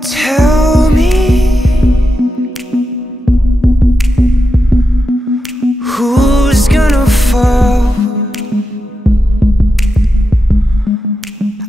Tell me who's gonna fall.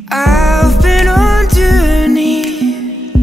I've been underneath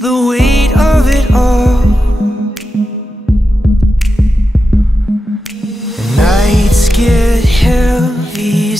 the weight of it all. The nights get heavy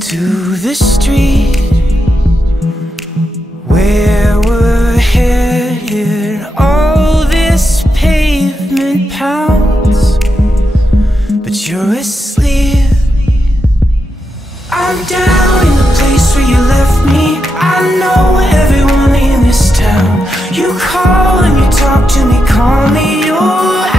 to the street where we're headed. All this pavement pounds, but you're a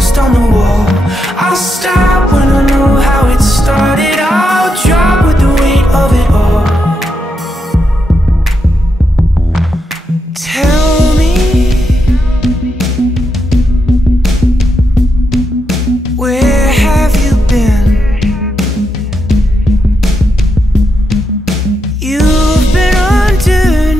ghost on the wall. I'll stop.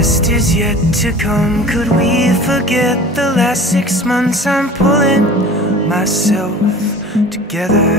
best is yet to come. Could we forget the last six months? I'm pulling myself together.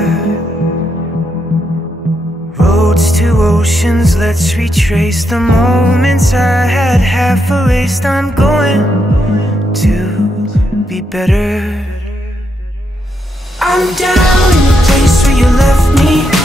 Roads to oceans, let's retrace the moments I had half erased. I'm going to be better. I'm down in the place where you left me.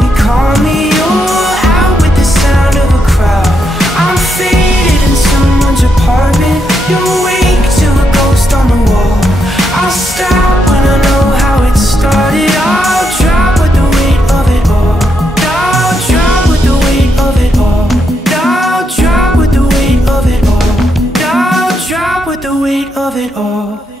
weight of it all.